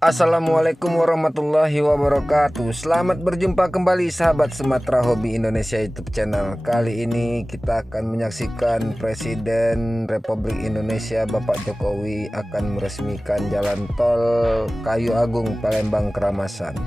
Assalamualaikum warahmatullahi wabarakatuh. Selamat berjumpa kembali sahabat Sumatera Hobi Indonesia YouTube channel. Kali ini kita akan menyaksikan Presiden Republik Indonesia Bapak Jokowi akan meresmikan jalan tol Kayu Agung Palembang Keramasan.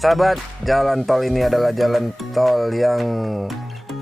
Sahabat, jalan tol ini adalah jalan tol yang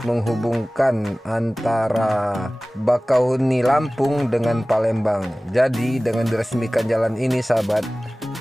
menghubungkan antara Bakauheni Lampung dengan Palembang. Jadi dengan diresmikan jalan ini sahabat,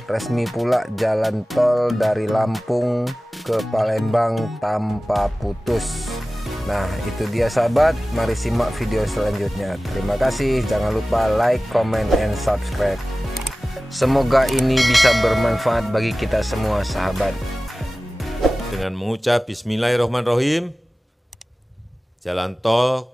resmi pula jalan tol dari Lampung ke Palembang tanpa putus. Nah, itu dia sahabat. Mari simak video selanjutnya. Terima kasih. Jangan lupa like, comment, and subscribe. Semoga ini bisa bermanfaat bagi kita semua sahabat. Dengan mengucap Bismillahirrahmanirrahim, Jalan Tol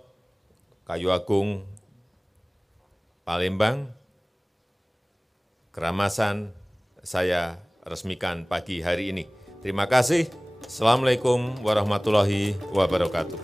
Kayu Agung Palembang, Keramasan, saya resmikan pagi hari ini. Terima kasih. Assalamualaikum warahmatullahi wabarakatuh.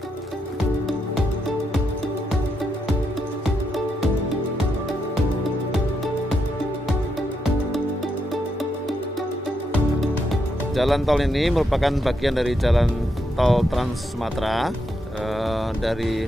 Jalan tol ini merupakan bagian dari jalan tol Trans Sumatera eh, dari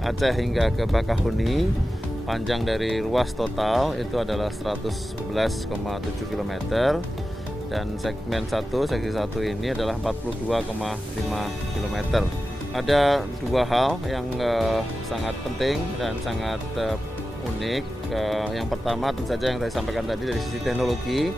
Aceh hingga ke Bakahuni panjang dari ruas total itu adalah 111,7 km dan segmen 1 seksi 1 ini adalah 42,5 km ada dua hal yang uh, sangat penting dan sangat uh, unik. Uh, yang pertama tentu saja yang saya sampaikan tadi dari sisi teknologi.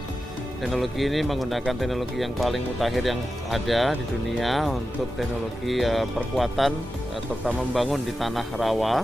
Teknologi ini menggunakan teknologi yang paling mutakhir yang ada di dunia untuk teknologi uh, perkuatan uh, terutama membangun di tanah rawa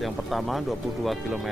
yang pertama 22 km.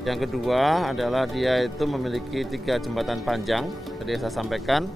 Yang kedua adalah dia itu memiliki tiga jembatan panjang. Tadi saya sampaikan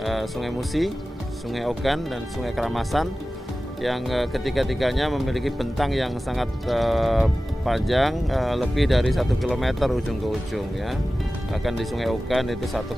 uh, Sungai Musi, Sungai Ogan dan Sungai Keramasan yang uh, ketiga-tiganya memiliki bentang yang sangat uh, panjang lebih dari satu kilometer ujung ke ujung ya. Bahkan di Sungai Ogan itu 1,7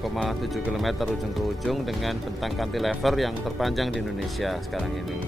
km ujung ke ujung dengan bentang cantilever yang terpanjang di Indonesia sekarang ini.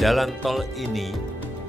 Jalan tol ini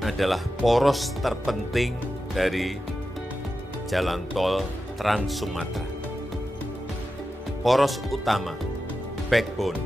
adalah poros terpenting dari jalan tol Trans Sumatera. Poros utama, backbone,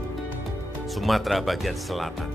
Sumatera bagian selatan.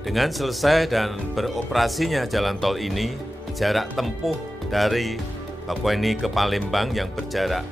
Dengan selesai dan beroperasinya jalan tol ini, jarak tempuh dari Bakauheni ke Palembang yang berjarak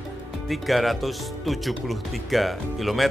373 km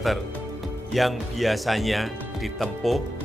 yang biasanya ditempuh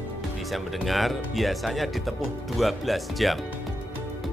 saya mendengar biasanya ditempuh 12 jam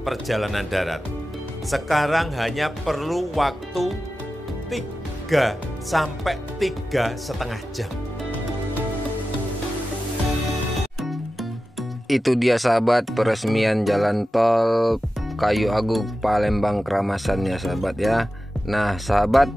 perjalanan darat. Sekarang hanya perlu waktu 3 sampai tiga setengah jam. Itu dia sahabat peresmian jalan tol Kayu Agung Palembang Keramasannya sahabat ya. Nah sahabat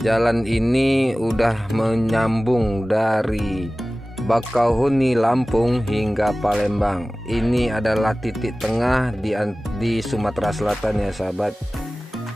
jalan ini udah menyambung dari Bakauheni Lampung hingga Palembang. Ini adalah titik tengah di di Sumatera Selatan ya sahabat.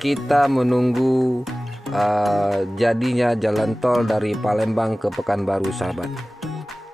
Kita menunggu uh, jadinya jalan tol dari Palembang ke Pekanbaru sahabat.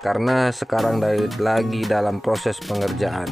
Karena sekarang dari lagi dalam proses pengerjaan.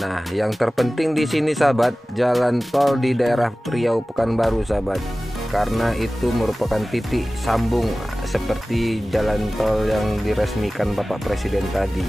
Nah, yang terpenting di sini sahabat, jalan tol di daerah Riau Pekanbaru sahabat karena itu merupakan titik sambung seperti jalan tol yang diresmikan Bapak Presiden tadi.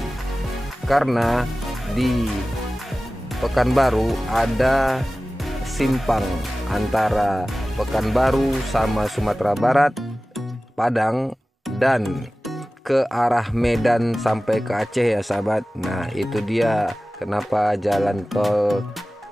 Karena di Pekanbaru ada simpang antara Pekanbaru sama Sumatera Barat, Padang dan ke arah Medan sampai ke Aceh ya sahabat. Nah, itu dia kenapa jalan tol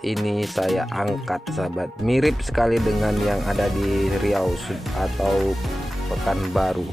ini saya angkat sahabat mirip sekali dengan yang ada di Riau atau Pekanbaru.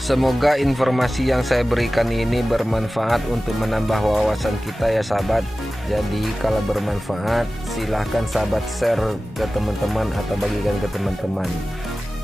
Semoga informasi yang saya berikan ini bermanfaat untuk menambah wawasan kita ya sahabat. Jadi kalau bermanfaat silahkan sahabat share ke teman-teman atau bagikan ke teman-teman.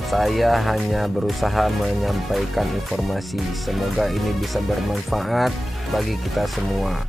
Saya hanya berusaha menyampaikan informasi. Semoga ini bisa bermanfaat bagi kita semua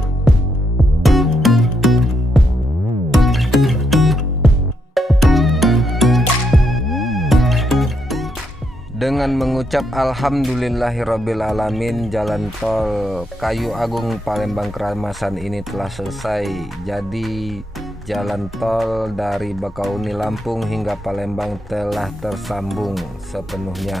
Dengan mengucap Alhamdulillahirrabbilalamin Jalan tol Kayu Agung Palembang Keramasan ini telah selesai. Jadi jalan tol dari Bakauni Lampung hingga Palembang telah tersambung sepenuhnya.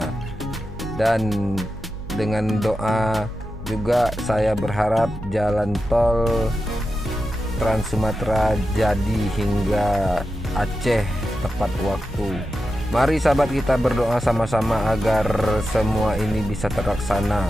Dan dengan doa juga saya berharap jalan tol Trans Sumatera jadi hingga Aceh tepat waktu Mari sahabat kita berdoa sama-sama agar semua ini bisa terlaksana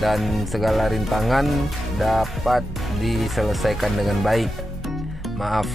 dan segala rintangan dapat diselesaikan dengan baik. Maaf.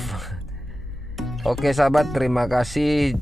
Oke sahabat, terima kasih.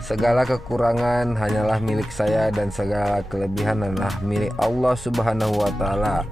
Segala kekurangan hanyalah milik saya dan segala kelebihan adalah milik Allah Subhanahu wa taala.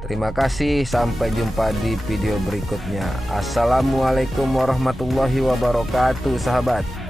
Terima kasih, sampai jumpa di video berikutnya. Assalamualaikum warahmatullahi wabarakatuh, sahabat.